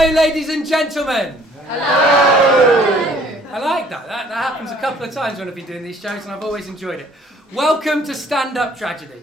Hello, ladies and gentlemen. Hello. I like that. that. That happens a couple of times when I've been doing these shows, and I've always enjoyed it. Welcome to Stand Up Tragedy.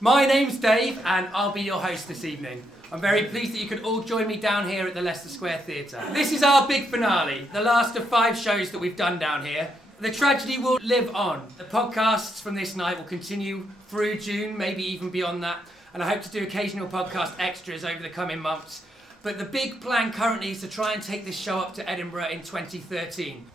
My name's Dave, and I'll be your host this evening. I'm very pleased that you could all join me down here at the Leicester Square Theatre. This is our big finale, the last of five shows that we've done down here. The tragedy will live on. The podcasts from this night will continue through June, maybe even beyond that, and I hope to do occasional podcast extras over the coming months. But the big plan currently is to try and take this show up to Edinburgh in 2013.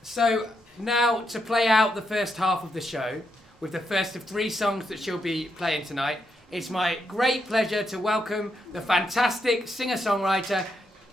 So now to play out the first half of the show with the first of three songs that she'll be playing tonight, it's my great pleasure to welcome the fantastic singer-songwriter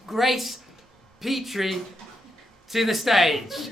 Grace Petrie to the stage.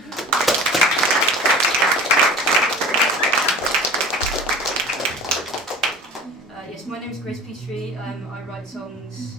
Uh, yes, my name is Grace Petrie. Um, I write songs.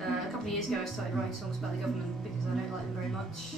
Uh, a couple of years ago, I started writing songs about the government because I don't like them very much.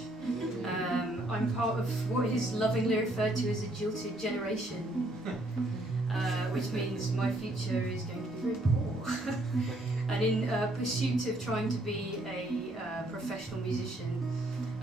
Um, I'm part of what is lovingly referred to as a jilted generation, uh, which means my future is going to be very poor. and in uh, pursuit of trying to be a uh, professional musician,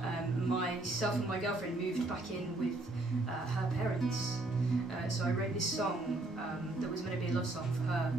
um, myself and my girlfriend moved back in with uh, her parents. Uh, so I wrote this song um, that was meant to be a love song for her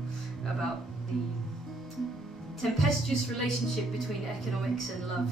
about the tempestuous relationship between economics and love.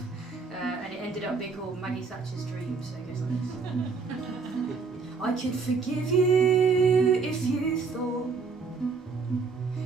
Uh, and it ended up being called Maggie Thatcher's Dream. So it goes like this. I could forgive you if you thought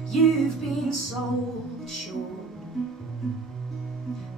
you've been sold short.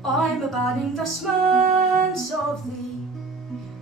I'm a bad investment of the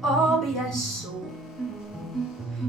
RBS sort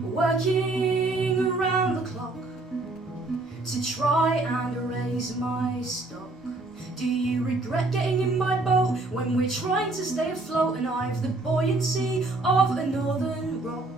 working around the clock to try and raise my stock. Do you regret getting in my boat when we're trying to stay afloat and I've the buoyancy of a northern rock?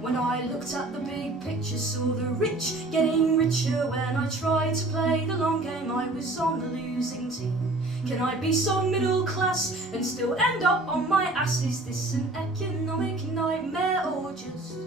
When I looked at the big picture, saw the rich getting richer. When I tried to play the long game, I was on the losing team. Can I be so middle class and still end up on my ass? Is this an economic nightmare or just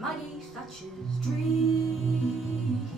Maggie Thatcher's dream?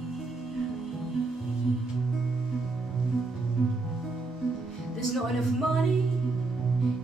Not enough money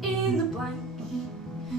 in the bank,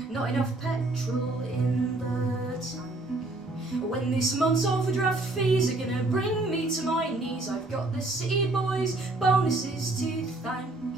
not enough petrol in the tank. When this month's overdraft fees are gonna bring me to my knees, I've got the city boys' bonuses to thank.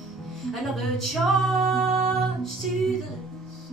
Another charge to the list,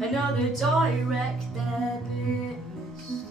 another direct debit missed.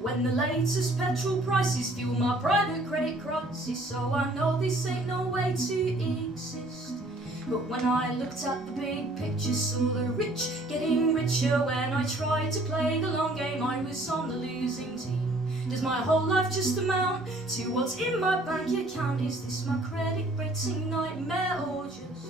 When the latest petrol prices fuel my private credit crisis, so I know this ain't no way to exist. But when I looked at the big picture, saw the rich getting richer. When I tried to play the long game, I was on the losing team. Does my whole life just amount to what's in my bank account? Is this my credit rating nightmare or just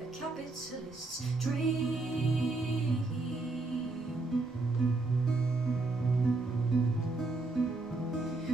a capitalist's dream?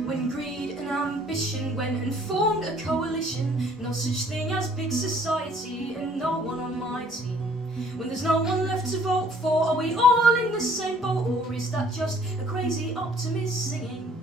When greed and ambition went and formed a coalition, no such thing as big society and no one on my team. When there's no one left to vote for, are we all in the same boat, or is that just a crazy optimist singing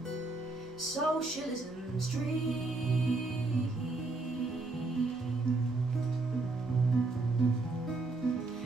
socialism's dream?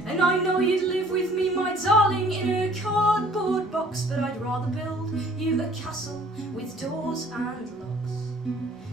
And I know you'd live with me, my darling, in a cardboard box, but I'd rather build you a castle with doors and locks.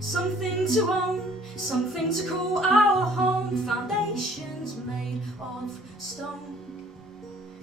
Something to own, something to call our home, foundations made of stone.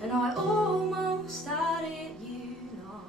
And I almost had it, you know.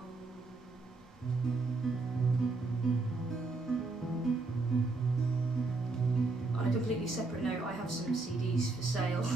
On a completely separate note, I have some CDs for sale.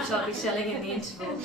which I'll be selling in the interval.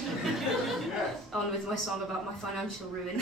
On with my song about my financial ruin.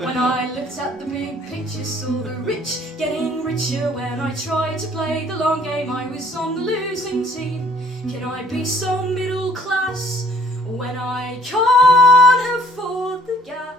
when I looked at the big picture, saw the rich getting richer. When I tried to play the long game, I was on the losing team. Can I be so middle class when I can't afford the gas?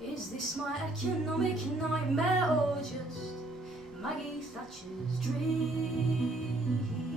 Is this my economic nightmare or just Maggie Thatcher's dream?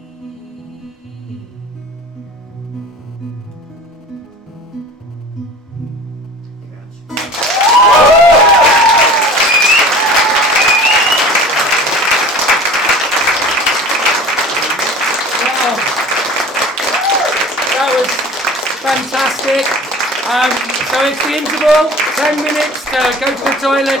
Toilet,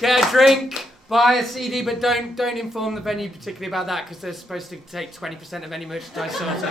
get a drink, buy a CD, but don't don't inform the venue particularly about that because they're supposed to take 20% of any merchandise sold. So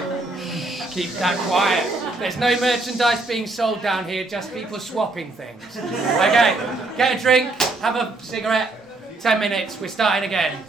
keep that quiet. There's no merchandise being sold down here, just people swapping things. Okay, get a drink, have a cigarette. 10 minutes, we're starting again.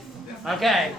Okay.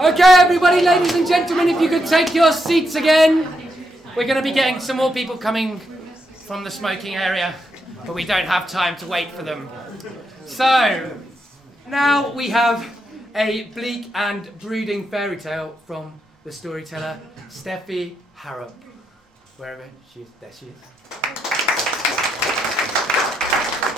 Okay, everybody, ladies and gentlemen, if you could take your seats again. We're going to be getting some more people coming from the smoking area, but we don't have time to wait for them. So, now we have a bleak and brooding fairy tale from the storyteller Stephe Harrop. Wherever she is, there she is.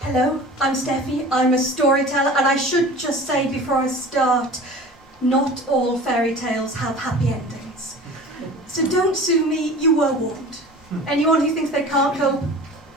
Hello, I'm Stephe. I'm a storyteller, and I should just say before I start, not all fairy tales have happy endings. So don't sue me, you were warned. Hmm. Anyone who thinks they can't cope,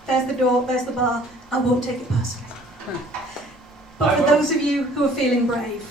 there's the door, there's the bar, I won't take it personally. Hmm. But for those of you who are feeling brave,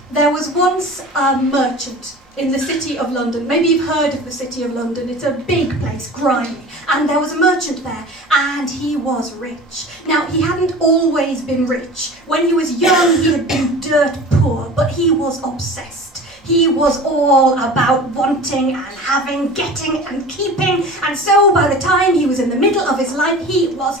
there was once a merchant in the city of London. Maybe you've heard of the city of London. It's a big place, grimy. And there was a merchant there, and he was rich. Now, he hadn't always been rich. When he was young, he had been dirt poor, but he was obsessed. He was all about wanting and having, getting and keeping. And so by the time he was in the middle of his life, he was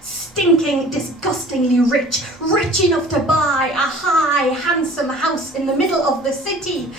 stinking, disgustingly rich. Rich enough to buy a high, handsome house in the middle of the city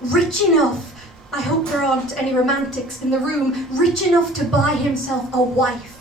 rich enough, I hope there aren't any romantics in the room, rich enough to buy himself a wife.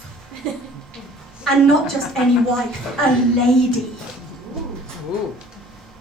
and not just any wife, a lady.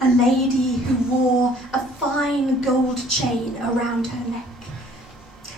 A lady who wore a fine gold chain around her neck.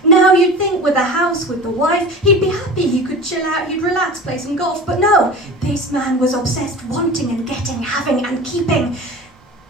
Now you'd think with a house with the wife, he'd be happy, he could chill out, he'd relax, play some golf, but no, this man was obsessed wanting and getting, having and keeping.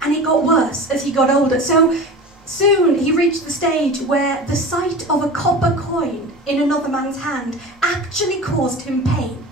And it got worse as he got older. So Soon he reached the stage where the sight of a copper coin in another man's hand actually caused him pain.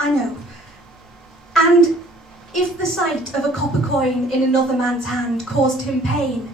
I know. And if the sight of a copper coin in another man's hand caused him pain,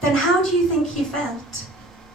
then how do you think he felt,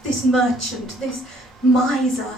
this merchant, this miser,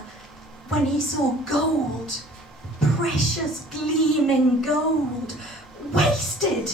when he saw gold, precious gleaming gold, wasted?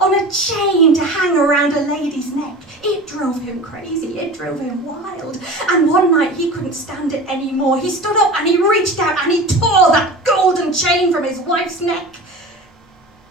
on a chain to hang around a lady's neck. It drove him crazy, it drove him wild. And one night he couldn't stand it anymore. He stood up and he reached out and he tore that golden chain from his wife's neck.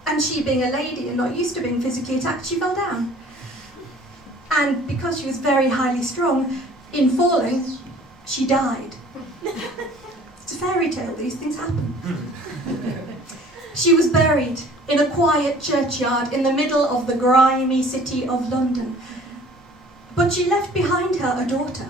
And she, being a lady and not used to being physically attacked, she fell down. And because she was very highly strung, in falling, she died. it's a fairy tale, these things happen. she was buried in a quiet churchyard in the middle of the grimy city of London. But she left behind her a daughter.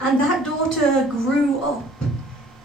And that daughter grew up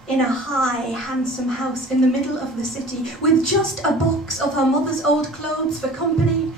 in a high, handsome house in the middle of the city with just a box of her mother's old clothes for company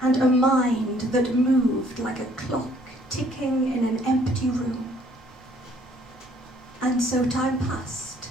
and a mind that moved like a clock ticking in an empty room. And so time passed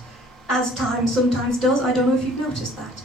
as time sometimes does. I don't know if you've noticed that.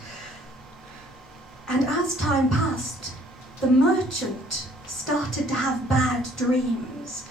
And as time passed, the merchant started to have bad dreams.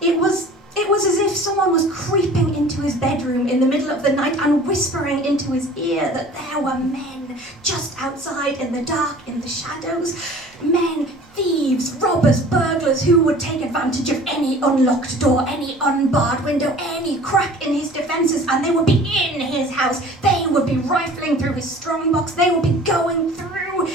It was it was as if someone was creeping into his bedroom in the middle of the night and whispering into his ear that there were men just outside in the dark, in the shadows. Men, thieves, robbers, burglars who would take advantage of any unlocked door, any unbarred window, any crack in his defences, and they would be in his house. They would be rifling through his strongbox. They would be going through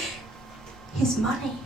his money.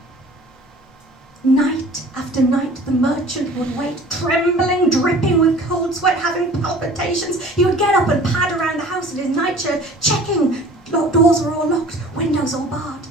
Night after night, the merchant would wait, trembling, dripping with cold sweat, having palpitations. He would get up and pad around the house in his nightshirt, checking doors were all locked, windows all barred.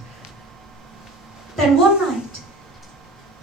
Then one night,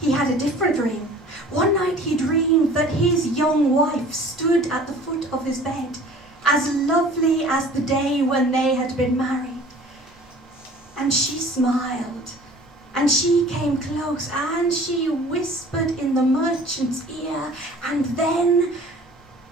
he had a different dream. One night he dreamed that his young wife stood at the foot of his bed, as lovely as the day when they had been married. And she smiled and she came close and she whispered in the merchant's ear, and then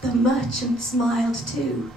the merchant smiled too.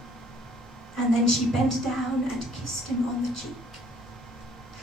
And then she bent down and kissed him on the cheek.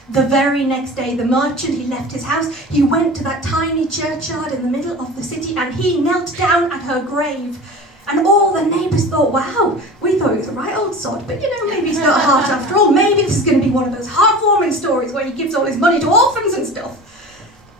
The very next day, the merchant, he left his house, he went to that tiny churchyard in the middle of the city and he knelt down at her grave. And all the neighbours thought, wow, we thought he was a right old sod, but you know, maybe he's not a heart after all. Maybe this is going to be one of those heartwarming stories where he gives all his money to orphans and stuff.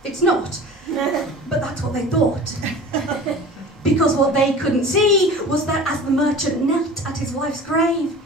It's not. But that's what they thought. Because what they couldn't see was that as the merchant knelt at his wife's grave,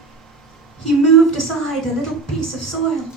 he moved aside a little piece of soil,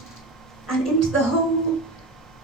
and into the hole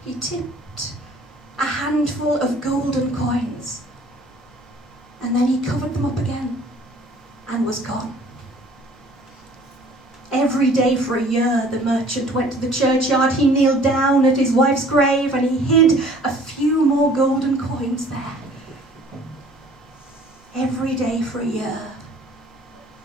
he tipped a handful of golden coins. And then he covered them up again and was gone. Every day for a year, the merchant went to the churchyard. He kneeled down at his wife's grave and he hid a few more golden coins there. Every day for a year.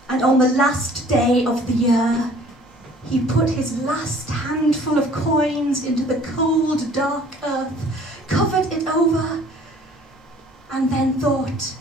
And on the last day of the year, he put his last handful of coins into the cold, dark earth, covered it over, and then thought,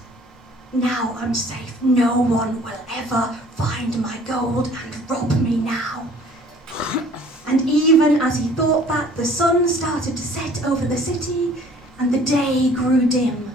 now I'm safe. No one will ever find my gold and rob me now. and even as he thought that, the sun started to set over the city and the day grew dim.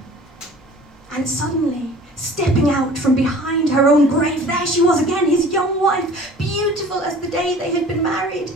And suddenly, stepping out from behind her own grave, there she was again, his young wife, beautiful as the day they had been married.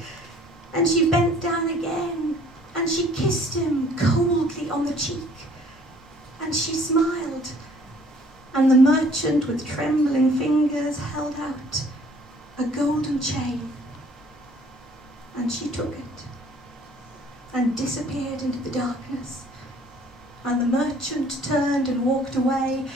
And she bent down again and she kissed him coldly on the cheek. And she smiled and the merchant with trembling fingers held out a golden chain. And she took it and disappeared into the darkness. And the merchant turned and walked away.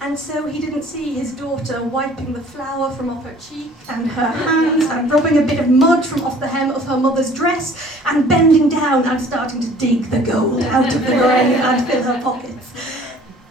And so he didn't see his daughter wiping the flour from off her cheek and her hands and rubbing a bit of mud from off the hem of her mother's dress and bending down and starting to dig the gold out of the grave and fill her pockets.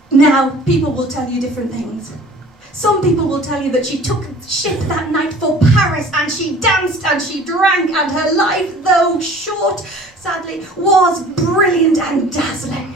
Now, people will tell you different things. Some people will tell you that she took ship that night for Paris and she danced and she drank and her life, though short, sadly, was brilliant and dazzling.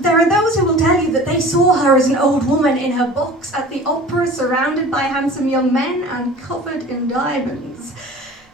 There are those who will tell you that they saw her as an old woman in her box at the opera, surrounded by handsome young men and covered in diamonds,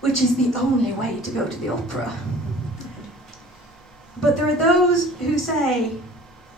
which is the only way to go to the opera. But there are those who say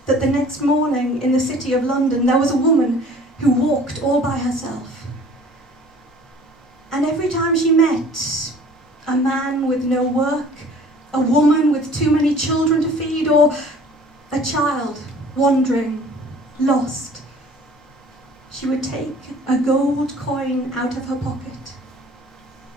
that the next morning in the city of London there was a woman who walked all by herself. And every time she met a man with no work, a woman with too many children to feed, or a child wandering, lost, she would take a gold coin out of her pocket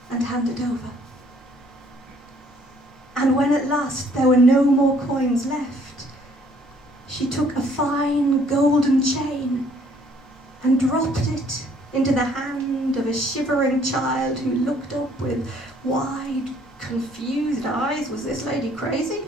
and hand it over. And when at last there were no more coins left, she took a fine golden chain and dropped it into the hand of a shivering child who looked up with wide, confused eyes. Was this lady crazy?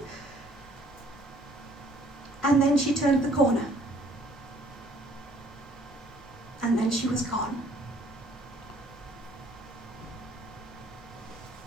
And then she turned the corner. And then she was gone.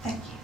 Thank you.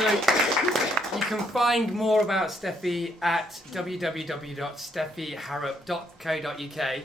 you can find more about Stephe at www.stepheharrop.co.uk.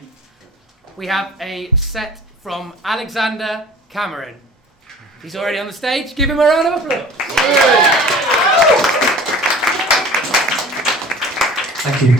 We have a set from Alexander Cameron. He's already on the stage. Give him a round of applause. Thank you.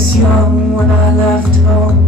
was young when I left home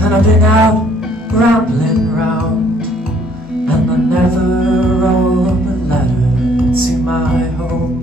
And I've been out rambling round And I never wrote a letter to my home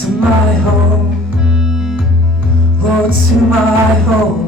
To my home Oh, to my home.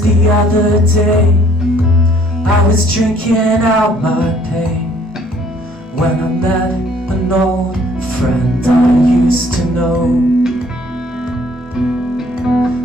The other day. I was drinking out my pain. When I met an old friend I used to know.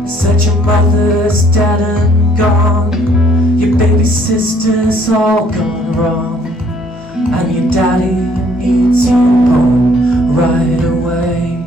Said your mother's dead and gone, your baby sister's all gone wrong, and your daddy needs you home right away.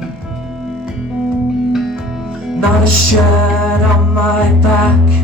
Not a shirt on my back,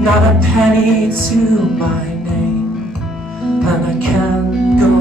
not a penny to my name, and I can't go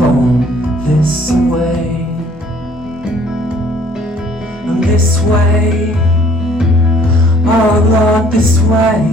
home this way. And this way, oh Lord, this way,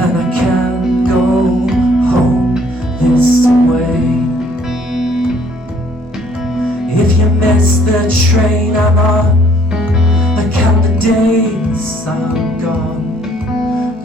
and I can't go home this way. If you miss the train I'm on, I count the days I'm gone.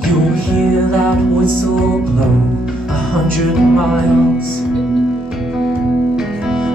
You'll hear that whistle blow a hundred miles.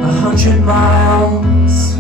A hundred miles.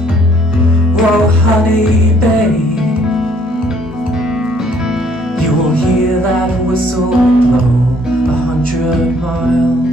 Whoa, honey, babe. You will hear that whistle blow a hundred miles.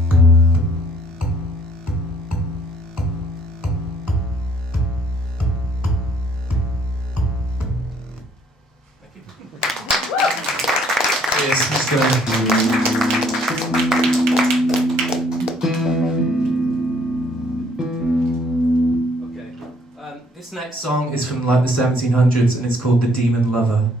1700s and it's called The Demon Lover.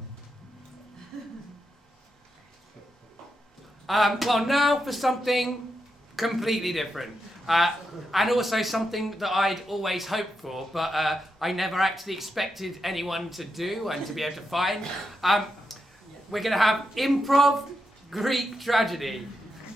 Um, well, now for something completely different. Uh, and also something that I'd always hoped for, but uh, I never actually expected anyone to do and to be able to find. Um, we're going to have improv Greek tragedy.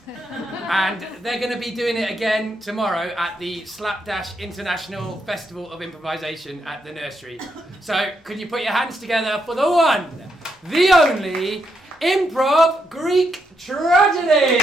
And they're going to be doing it again tomorrow at the Slapdash International Festival of Improvisation at the nursery. So, could you put your hands together for the one, the only improv Greek tragedy?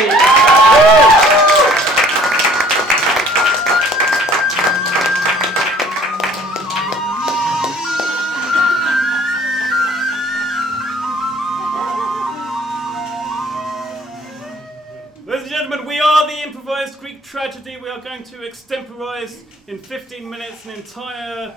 Tragedy. Going to extemporize in 15 minutes an entire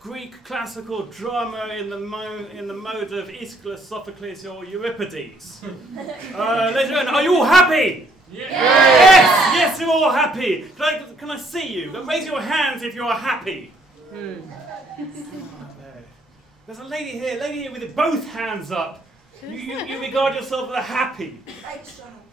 Greek classical drama in the, mo- in the mode of Aeschylus, Sophocles, or Euripides. uh, ladies and gentlemen, are you all happy? Yes! Yes, you're all happy. Can I, can I see you? Raise your hands if you're happy. There's a lady here, lady here with both hands up. You, you, you regard yourself as happy.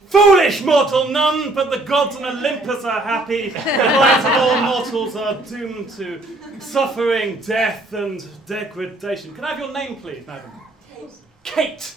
Foolish mortal, none but the gods on Olympus are happy. The lives of all mortals are doomed to suffering, death, and degradation. Can I have your name, please, madam? Kate. Kate.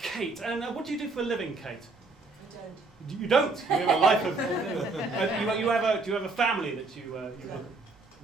Kate. And uh, what do you do for a living, Kate? You you don't. You have a life of. Uh, you, you have a. Do you have a family that you uh, you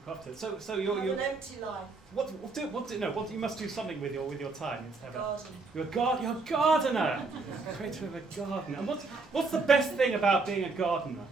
after? So so you're. you're an empty life. what what do what do no what you must do something with your with your time. You must have a, Garden. you're a gar- you're a gardener. Creator of a garden. And what's what's the best thing about being a gardener?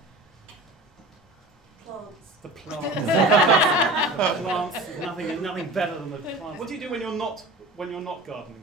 Plants. The plants. the plants. Nothing nothing better than the plants. What do you do when you're not when you're not gardening?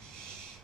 Shh.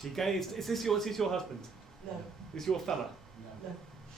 She gazed. Is this your is this your husband? No. Is your fella?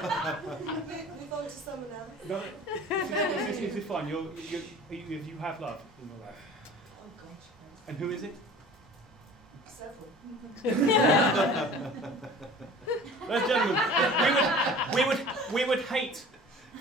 Move on to someone else. No, this, is- this is fine. You're, you're, you, you have love in your life. Oh God. And who is it? Several. Ladies gentlemen, we would, we would, we would hate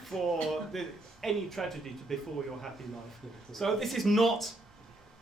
for the, any tragedy to befall your happy life. So this is not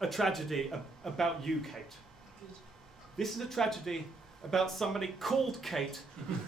a tragedy ab- about you, Kate. This is a tragedy about somebody called Kate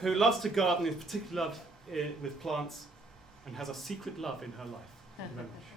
who loves to garden, in particular love uh, with plants, and has a secret love in her life. Thank you very much.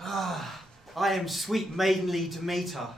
Ah, I am sweet maidenly Demeter,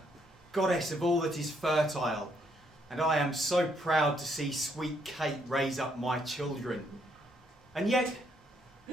goddess of all that is fertile, and I am so proud to see sweet Kate raise up my children. And yet,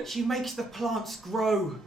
she makes the plants grow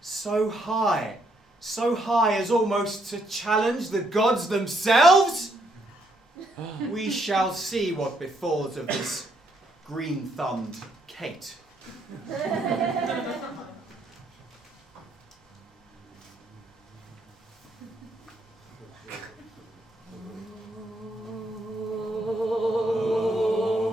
so high, so high as almost to challenge the gods themselves. we shall see what befalls of this green thumbed Kate.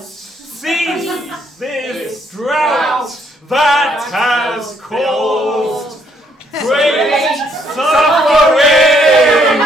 Cease this drought that has caused great suffering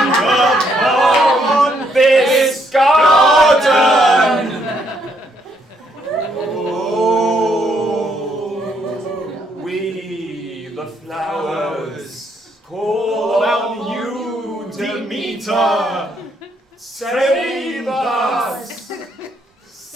upon this garden. Oh, we, the flowers, call on you, Demeter. Save us!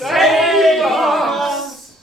Save us!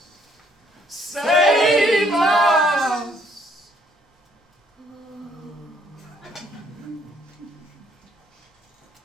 Save us!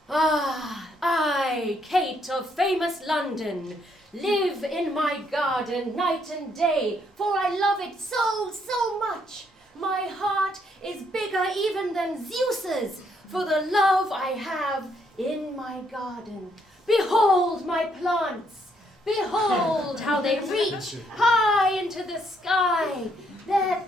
Ah, I, Kate of famous London, live in my garden night and day, for I love it so, so much. My heart is bigger even than Zeus's for the love I have in my garden. Behold my plants. Behold how they reach high into the sky, their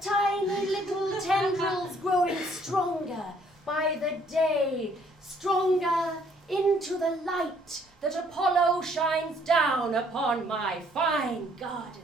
tiny little tendrils growing stronger by the day, stronger into the light that Apollo shines down upon my fine garden.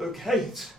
Oh, Kate,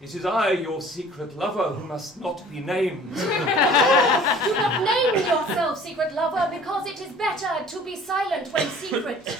it is I, your secret lover, who must not be named. Do not name yourself secret lover because it is better to be silent when secret.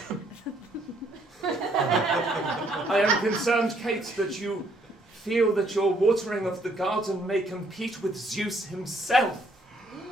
I am concerned, Kate, that you feel that your watering of the garden may compete with Zeus himself.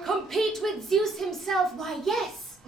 Compete with Zeus himself? Why, yes.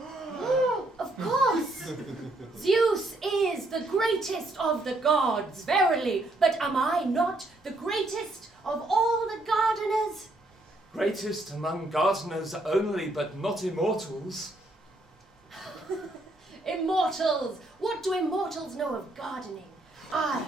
of course. Zeus is the greatest of the gods, verily. But am I not the greatest of all the gardeners? Greatest among gardeners only, but not immortals. Immortals! What do immortals know of gardening? I,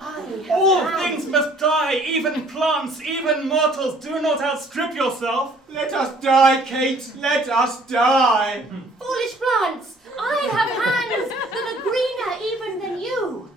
I have All found- things must die, even plants, even mortals. Do not outstrip yourself. Let us die, Kate, let us die! Foolish plants! I have hands that are greener even than you.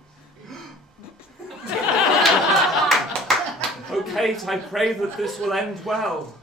O Kate, I pray that this will end well.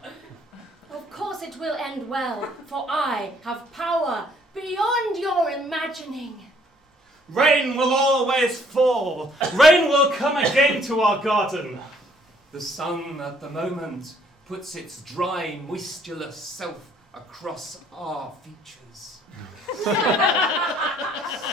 Of course it will end well, for I have power beyond your imagining. Rain will always fall. Rain will come again to our garden. The sun at the moment puts its dry, moistureless self across our features.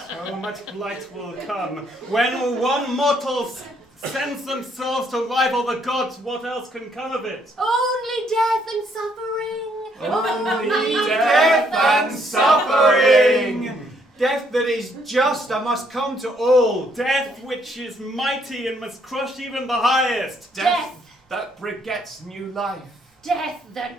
So much blight will come. When one mortal s- sends themselves to rival the gods, what else can come of it? Only death and suffering. Only Death and suffering! Death that is just I must come to all. Death which is mighty and must crush even the highest. Death. that begets new life. Death that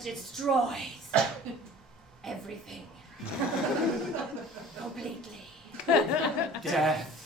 destroys everything. Completely. Death death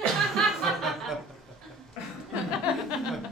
death.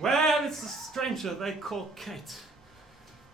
Where is the stranger they call Kate?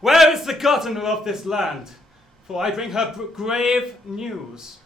Where is the gardener of this land? For I bring her grave news.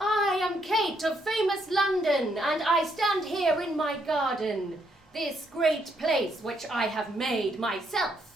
I am Kate of famous London, and I stand here in my garden, this great place which I have made myself.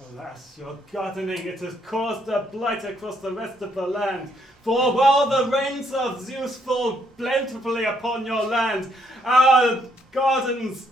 Alas, your gardening, it has caused a blight across the rest of the land. For while the rains of Zeus fall plentifully upon your land, our gardens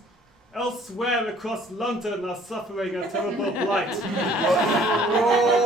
elsewhere across London are suffering a terrible blight.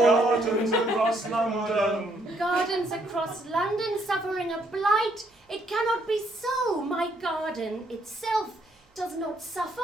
Gardens across London. Gardens across London suffering a blight. It cannot be so. My garden itself does not suffer.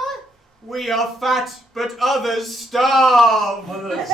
We are fat, but others starve.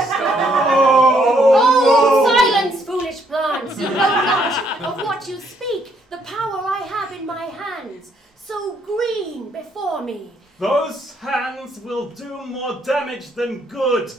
Oh, silence, foolish plants! You know not of what you speak. The power I have in my hands, so green before me. Those hands will do more damage than good.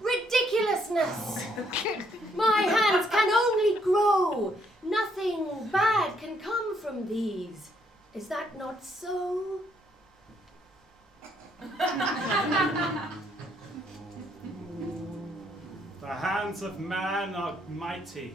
Ridiculousness! My hands can only grow. Nothing bad can come from these. Is that not so? The hands of man are mighty.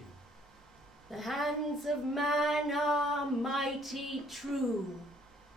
The hands of man are mighty true.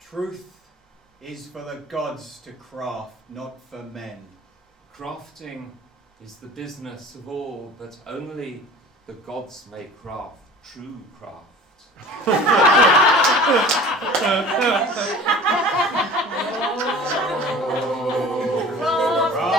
Truth is for the gods to craft, not for men. Crafting is the business of all, but only the gods may craft true craft.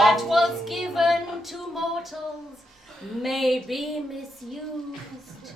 That was given to mortals may be misused.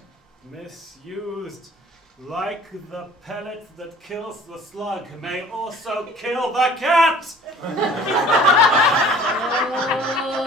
Misused, like the pellet that kills the slug, may also kill the cat.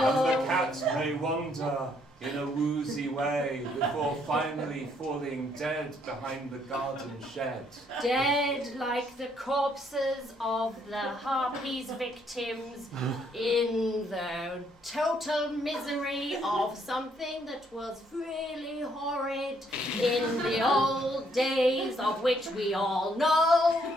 And the cat may wander in a woozy way before finally falling dead behind the garden shed. Dead like the corpses of the harpies' victims in the total misery of something that was really horrid in the old days of which we all know.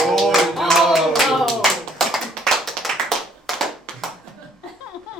All know.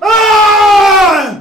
Ah!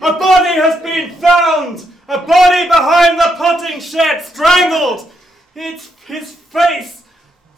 A body has been found! A body behind the potting shed, strangled! It's his face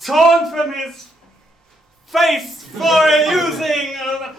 torn from his face for using, uh,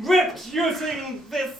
ripped using this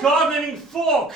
gardening fork.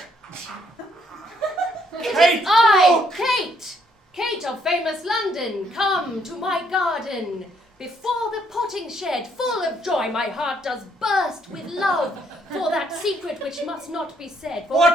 It Kate, is I, look! Kate, Kate of famous London, come to my garden. Before the potting shed, full of joy, my heart does burst with love for that secret which must not be said. For What, it is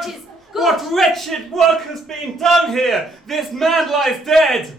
good. what wretched work has been done here? This man lies dead.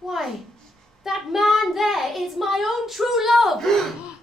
Why, that man there is my own true love.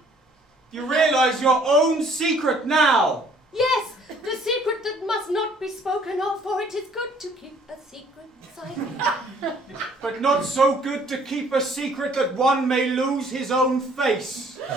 You realise your own secret now. yes, the secret that must not be spoken of, for it is good to keep a secret. But not so good to keep a secret that one may lose his own face. No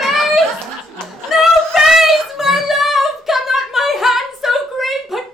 face! No face, my love! Cannot my hand so green put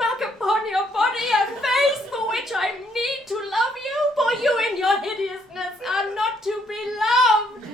upon your body a face for which I need to love you? For you in your hideousness are not to be loved.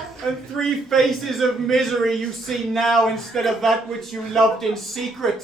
And three faces of misery you see now instead of that which you loved in secret.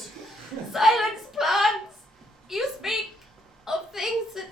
Silence, plants! You speak of things that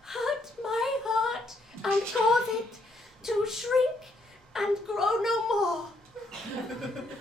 hurt my heart and cause it to shrink and grow no more.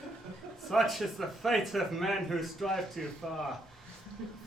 Such is the fate of men who strive too far.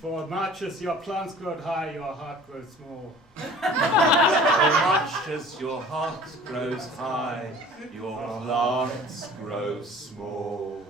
For much as your plants grow high, your heart grows small. For much as your heart grows high, your plants grow small.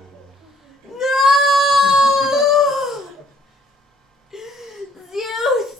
No! Zeus!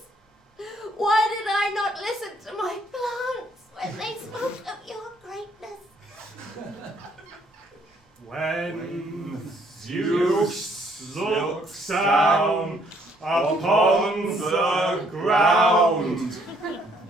Why did I not listen to my plants when they spoke of your greatness? When Zeus looks down upon the ground,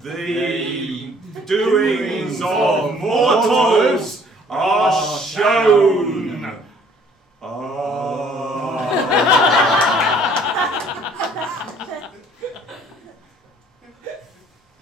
the doings of mortals are shown.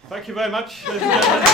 Thank you very much, ladies and gentlemen.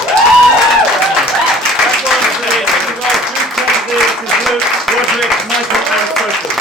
That was the Edinburgh Group Comedy to Roderick Michael Aristotle.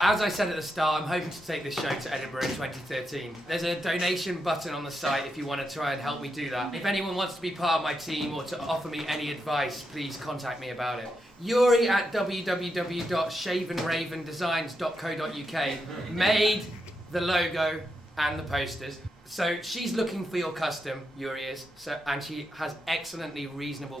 As I said at the start, I'm hoping to take this show to Edinburgh in 2013. There's a donation button on the site if you want to try and help me do that. If anyone wants to be part of my team or to offer me any advice, please contact me about it. Yuri at www.shavenravendesigns.co.uk made the logo and the posters. So she's looking for your custom, Yuri is, so, and she has excellently reasonable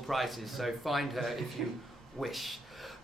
prices, so find her if you wish.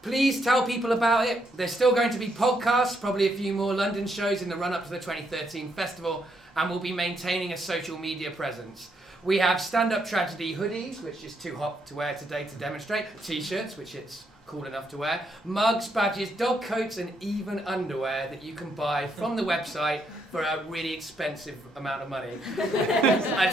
Please tell people about it. There's still going to be podcasts, probably a few more London shows in the run up to the 2013 festival, and we'll be maintaining a social media presence. We have stand up tragedy hoodies, which is too hot to wear today to demonstrate, t shirts, which it's cool enough to wear, mugs, badges, dog coats, and even underwear that you can buy from the website for a really expensive amount of money. a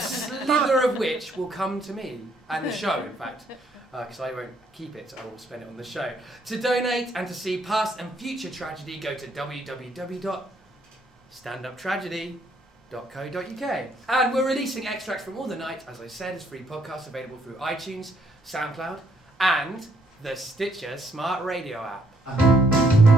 slither of which will come to me and the show, in fact Uh, because I won't keep it, I will spend it on the show. To donate and to see past and future tragedy, go to www.standuptragedy.co.uk. And we're releasing extracts from all the night, as I said, as free podcasts available through iTunes, SoundCloud, and the Stitcher Smart Radio app.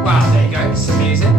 Wow, there you go, some music.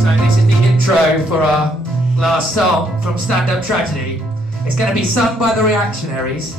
So this is the intro for our last song from Stand Up Tragedy. It's going to be sung by the Reactionaries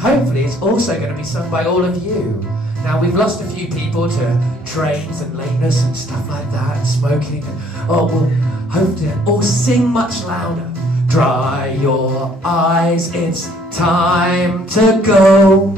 hopefully it's also going to be sung by all of you. Now we've lost a few people to trains and lateness and stuff like that, and smoking. And, oh, we'll hope to all sing much louder. Dry your eyes, it's time to go.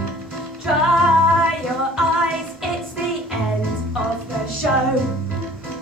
Dry your eyes, it's the end of the show.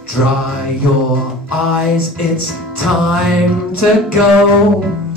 Dry your eyes, it's time to go.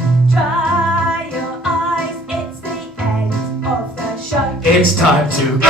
It's time to go.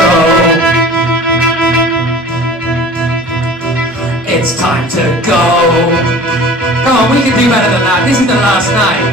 It's time to go. Come on, we can do better than that. This is the last night.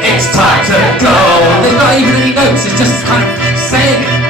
It's time to go. There's not even any notes, it's just kind of saying it.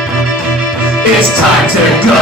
It's time to go.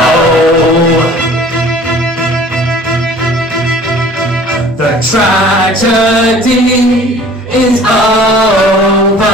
The tragedy is over.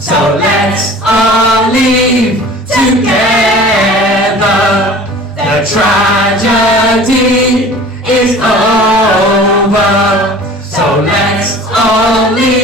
So let's all leave together. The tragedy is over. So let's all leave